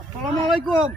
আসসালামু আলাইকুম।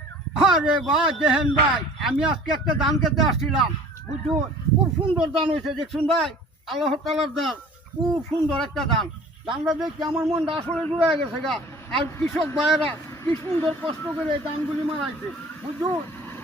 আরে ভাই জেহেন ভাই, আমি আজকে একটা ধান খেতে আসছিলাম। বুঝুন, খুব সুন্দর ধান হয়েছে, দেখছুন ভাই? আল্লাহ তালার ধান খুব সুন্দর একটা ধান। ধানটা দেখে আমার মনটা আসলে জুড়ে গেছে গা। আর কৃষক ভাইয়েরা কি সুন্দর কষ্ট করে এই ধানগুলি মারাইছে। বুঝুন,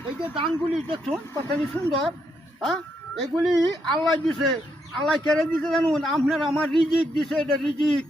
এই যে ধানগুলি দেখছুন কতটি সুন্দর হ্যাঁ? এগুলি আল্লাহ দিছে, আল্লাহ কেড়ে দিছে জানুন? আপনার আমার রিজিক দিছে, এটা রিজিক।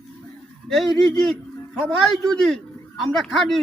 এই রিজিক সবাই যদি আমরা খাটি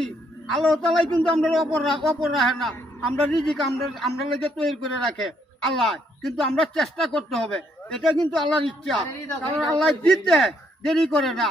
আল্লাহ তালাই কিন্তু আমরা অপর অপর রাখে না। আমরা রিজিক আমরা আমরা লেগে তৈরি করে রাখে আল্লাহ, কিন্তু আমরা চেষ্টা করতে হবে। এটা কিন্তু আল্লাহর ইচ্ছা। কারণ আল্লাহ দিতে দেরি করে না,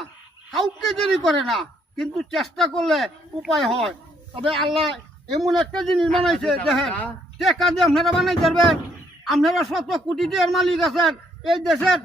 কাউকে দেরি করে না, কিন্তু চেষ্টা করলে উপায় হয়। তবে আল্লাহ এমন একটা জিনিস বানাইছে, দেখেন টেকা দিয়ে আপনারা বানাই পারবেন আপনারা শত কোটি টাকার মালিক আছেন, এই দেশের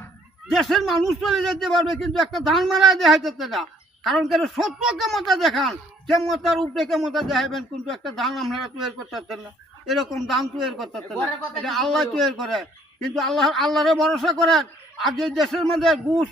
দেশের মানুষ চলে যেতে পারবে, কিন্তু একটা ধান মারায় দেখাইতে না। কারণ কেন? সত্য কেমতা দেখান। কেমতার উপরে কেমতা দেখাইবেন কিন্তু একটা ধান আপনারা তৈরি করতে পারতেন না। এরকম ধান তৈরি করতে পারতেন না। এটা আল্লাহ তৈরি করে কিন্তু আল্লাহ আল্লাহরে ভরসা করেন। আর যে দেশের মধ্যে ঘুষ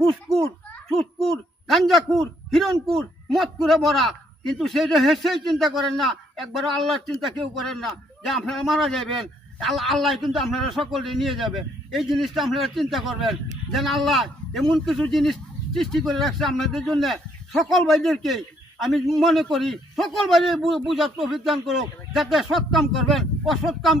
ঘুষকুর সুৎকুর গাঞ্জাকুর হিরণকুর মদকুরে ভরা কিন্তু সেইটা হেসেই চিন্তা করেন না একবার আল্লাহর চিন্তা কেউ করেন না যে আপনারা মারা যাবেন। আল্লাহ আল্লাহ কিন্তু আপনারা সকলে নিয়ে যাবে। এই জিনিসটা আপনারা চিন্তা করবেন। যেন আল্লাহ এমন কিছু জিনিস সৃষ্টি করে রাখছে আপনাদের জন্য। সকল ভাইদেরকে আমি মনে করি, সকল ভাইদের বু- বুঝার অভিজ্ঞান করুক, যাতে সৎ কাম করবেন অসৎ কাম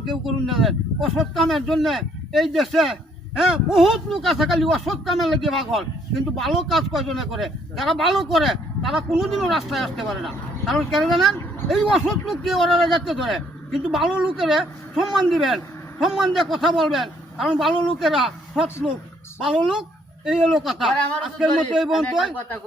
কেউ করুন না দেন অসৎ কামের জন্য এই দেশে হ্যাঁ বহুত লোক আছে খালি অসৎ কামে লেগে ভাগল কিন্তু ভালো কাজ কয়জনে করে? যারা ভালো করে, তারা কোনোদিনও রাস্তায় আসতে পারে না। কারণ কেন জানেন? এই অসৎ লোক দিয়ে ওরা যাচ্ছে ধরে। কিন্তু ভালো লোকের সম্মান দিবেন, সম্মান দিয়ে কথা বলবেন। কারণ ভালো লোকেরা সৎ লোক, ভালো লোক এই হলো কথা। আজকের মতো এই বন্ধ।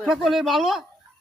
সকলে ভালো?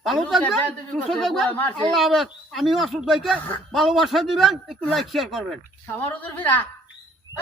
ভালো থাকবেন সুস্থ থাকবেন। আল্লাহ হাফেজ। আমি অসুখ ভাইকে। ভালোবাসা দিবেন একটু লাইক শেয়ার করবেন।